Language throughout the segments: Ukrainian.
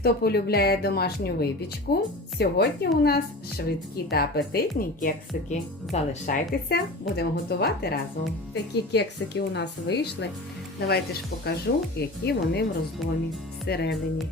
Хто полюбляє домашню випічку, сьогодні у нас швидкі та апетитні кексики. Залишайтеся, будемо готувати разом. Такі кексики у нас вийшли. Давайте ж покажу, які вони в роздомі всередині.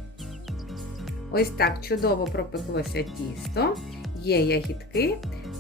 Ось так чудово пропеклося тісто, є ягідки.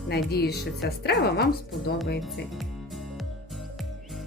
Надіюсь, що ця страва вам сподобається.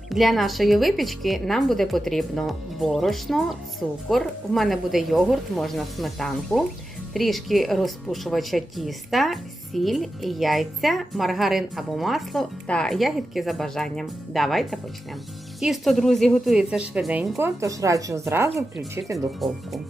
Для нашої випічки нам буде потрібно борошно, цукор, в мене буде йогурт, можна сметанку, трішки розпушувача тіста, сіль, яйця, маргарин або масло та ягідки за бажанням. Давайте почнемо. Тісто, друзі, готується швиденько, тож раджу зразу включити духовку.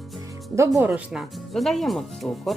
До борошна додаємо цукор.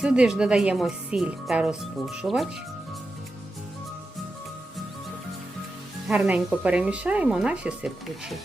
Сюди ж додаємо сіль та розпушувач. Гарненько перемішаємо наші сипучі.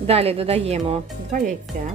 Далі додаємо 2 яйця,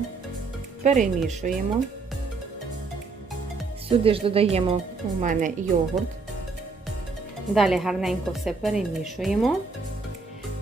перемішуємо. Сюди ж додаємо у мене йогурт. Далі гарненько все перемішуємо.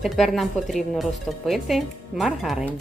Тепер нам потрібно розтопити маргарин.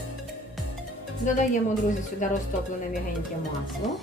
Додаємо, друзі, сюди розтоплене м'ягеньке масло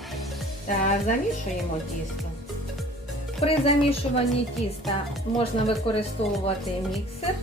та замішуємо тісто. При замішуванні тіста можна використовувати міксер.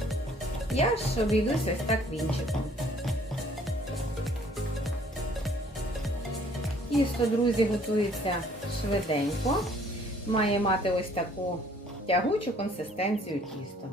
Я ж обійдусь ось так вінчиком. Тісто, друзі, готується швиденько. Має мати ось таку тягучу консистенцію тіста.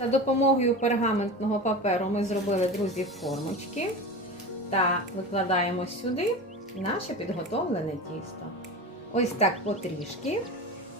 За допомогою пергаментного паперу ми зробили, друзі, формочки та викладаємо сюди наше підготовлене тісто. Ось так потрішки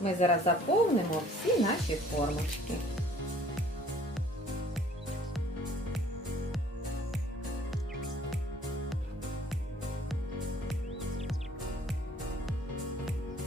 ми зараз заповнимо всі наші формочки.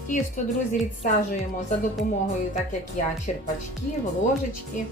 Тісто, друзі, відсаджуємо за допомогою, так як я, черпачків, ложечки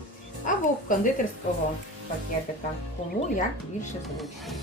або кондитерського пакетика, кому як більше зручно.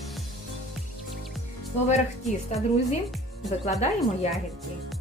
Поверх тіста, друзі, викладаємо ягідки.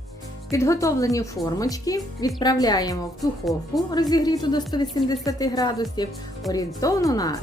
Підготовлені формочки відправляємо в духовку розігріту до 180 градусів орієнтовно на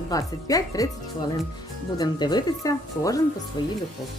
25-30 хвилин. Будемо дивитися кожен по своїй духовці.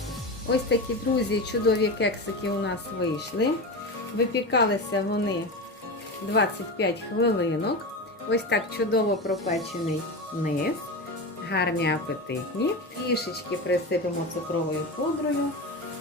Ось такі, друзі, чудові кексики у нас вийшли. Випікалися вони 25 хвилинок. Ось так чудово пропечений низ. Гарні апетитні. Трішечки присипемо цукровою пудрою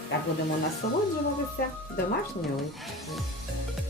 та будемо насолоджуватися домашньою випічкою.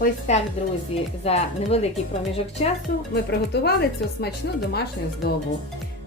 Ось так, друзі, за невеликий проміжок часу ми приготували цю смачну домашню здобу.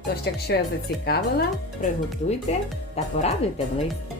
Тож, якщо я зацікавила, приготуйте та порадуйте близьких.